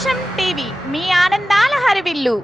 సంతోషం టీవీ. మీ ఆనందాల హరివిల్లు.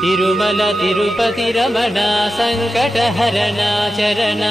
తిరుమల తిరుపతి రమణ సంకట హరణ చరణ.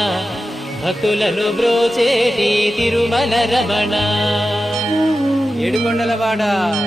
భక్తులను బ్రోచేటి తిరుమల రమణ. ఏడుకొండలవాడ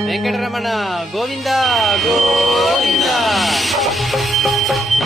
వెంకటరమణ గోవింద గోవింద.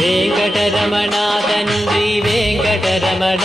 వెంకటరమణ తండ్రి వెంకటరమణ.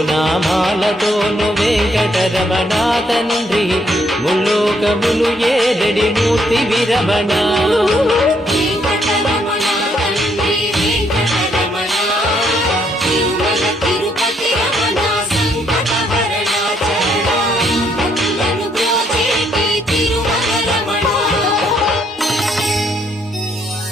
నామాలతోను వెంకటరమణ తండ్రి ముల్లోకములు ఏడడి మూర్తి విరమణ?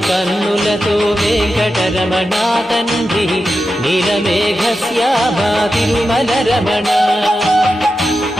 కన్నులతో వెంకటరమణ తండ్రి నీలమేఘశ్యామా తిరుమల రమణ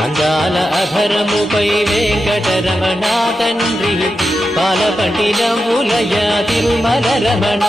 అందాల అధరముపై వెంకటరమణ తండ్రి పాలపట్టినములయ తిరుమల రమణ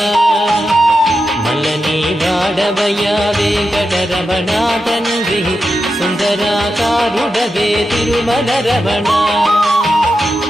మల్లని వాడవయ వెంకటరమణ తండ్రి సుందరాకారుడవే తిరుమల రమణ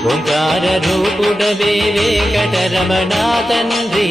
ఓంకార రూపుడవే వెంకటరమణ తండ్రి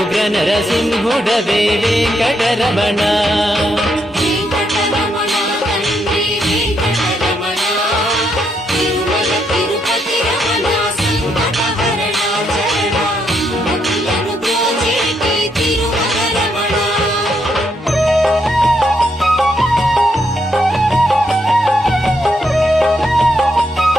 ఉగ్ర నరసింహుడవే వెంకటరమణ వెంకటరమణ.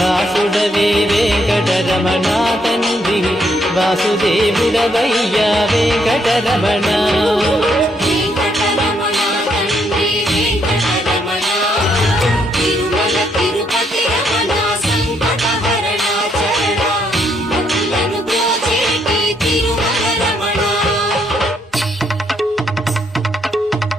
వాసుడవే వెంకటరమణ తండ్రి వాసుదేవుడవయ్యా వెంకటరమణ వెంకటరమణ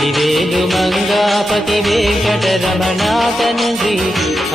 హరివేలు మంగాపతి వెంకటరమణ తండ్రి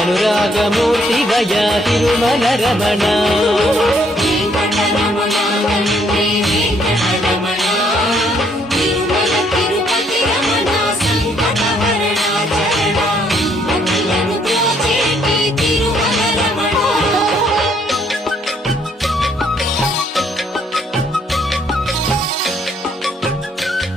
అనురాగమూర్తి వయ తిరుమల రమణ.